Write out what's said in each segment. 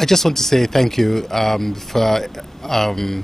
I just want to say thank you um, for um,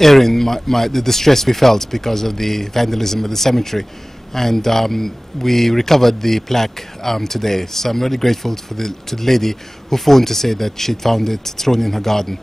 airing my, my, the distress we felt because of the vandalism at the cemetery. And um, we recovered the plaque um, today. So I'm really grateful for the, to the lady who phoned to say that she'd found it thrown in her garden.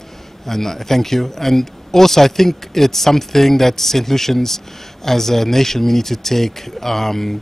And uh, thank you. And also, I think it's something that St. Lucians, as a nation, we need to take, um,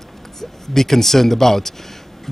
be concerned about.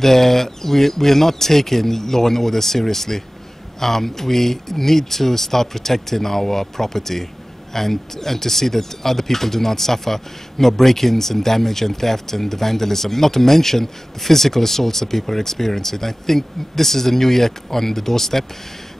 We, we are not taking law and order seriously. Um, we need to start protecting our property and, and to see that other people do not suffer no break-ins and damage and theft and the vandalism, not to mention the physical assaults that people are experiencing. I think this is the new year on the doorstep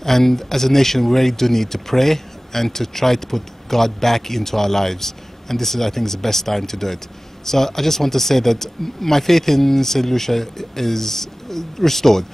and as a nation we really do need to pray and to try to put God back into our lives and this is I think is the best time to do it. So I just want to say that my faith in St. Lucia is restored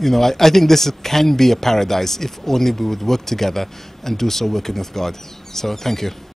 you know, I, I, think this can be a paradise if only we would work together and do so working with God. So thank you.